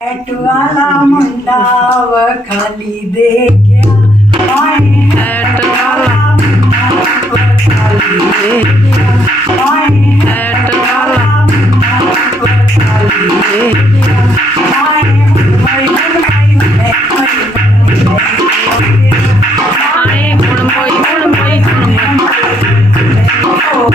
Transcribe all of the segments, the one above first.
ॲटवाला मुंडाव खाली दे गया ॲटवाला मुंडाव खाली दे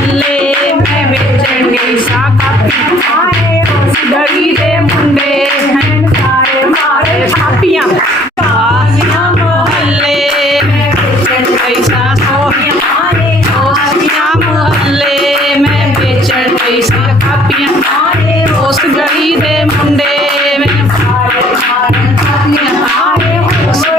Lady.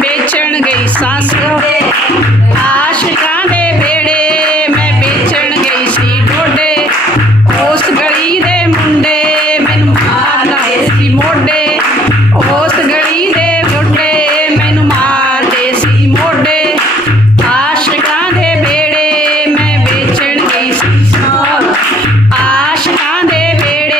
बेचन गई सास।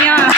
Yeah.